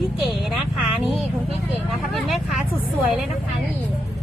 พี่เก๋นะคะ นี่คุณพี่เก๋นะคะ เป็นแม่ค้าสุดสวยเลยนะคะนี่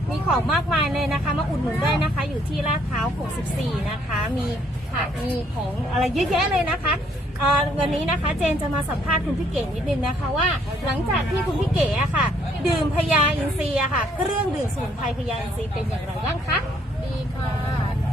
มีของมากมายเลยนะคะ มาอุดหนุนได้นะคะ อยู่ที่ลาดพร้าว 64 นะคะ มีผักมีของอะไรเยอะแยะเลยนะคะเอ่อวันนี้นะคะเจนจะมาสัมภาษณ์คุณพี่เก๋นิดนึงนะคะว่า หลังจากที่คุณพี่เก๋อะค่ะ ดื่มพญาอินทรีย์อะค่ะ เครื่องดื่มสมุนไพรพญาอินทรีย์เป็นอย่างไรบ้างคะดีค่ะ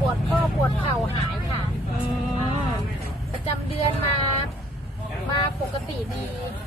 ปวดข้อปวดเข่าหายค่ะอืมประจำเดือนมามาปกติ ดี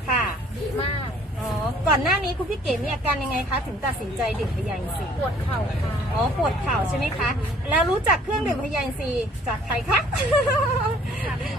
ค่ะ ดีมากอ๋อ ก่อนหน้านี้คุณพี่เก๋มีอาการยังไงคะ ถึงตัดสินใจดื่มพญาอินทรีย์ปวดเข่าค่ะอ๋อ ปวดเข่าใช่ไหมคะ แล้วรู้จักเครื่องดื่มพยาอินทรีย์จากใครคะ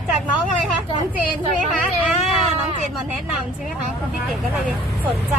จากน้องอะไรคะ น้องเจนใช่ไหมคะจากน้องเจนอ่าค่ะน้องเจนมาแนะนำใช่ไหมคะ คุณพี่เก๋ก็เลยสนใจ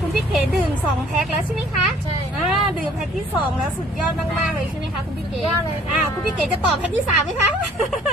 คุณพี่เก๋ดื่มสองแพ็คแล้วใช่ไหมคะ ใช่ค่ะอ่าดื่มแพ็คที่สองแล้วสุดยอดมากๆเลยใช่ไหมคะคุณพี่เก๋สุดยอดเลยค่ะ อ่าคุณพี่เก๋จะต่อแพ็คที่สามไหมคะ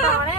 ต่อแน่นอนค่ะโอ้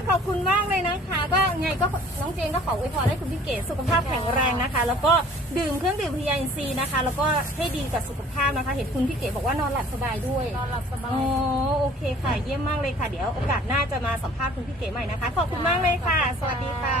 ยขอบคุณมากเลยนะคะ ก็ไงก็น้องเจนก็ขออวยพรให้คุณพี่เก๋สุขภาพแข็งแรงนะคะ แล้วก็ดื่มเครื่องดื่มพยาอินทรีย์นะคะ แล้วก็ให้ดีกับสุขภาพนะคะ เห็นคุณพี่เก๋บอกว่านอนหลับสบายด้วยนอนหลับสบาอ๋ยอโอเคค่ะเยี่ยมมากเลยค่ะ เดี๋ยวโอกาสหน้าจะมาสัมภาษณ์คุณพี่เก๋ใหม่นะคะ ขอบคุณมากเลยค่ะ สวัสดีค่ะ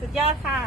สุดยอดค่ะ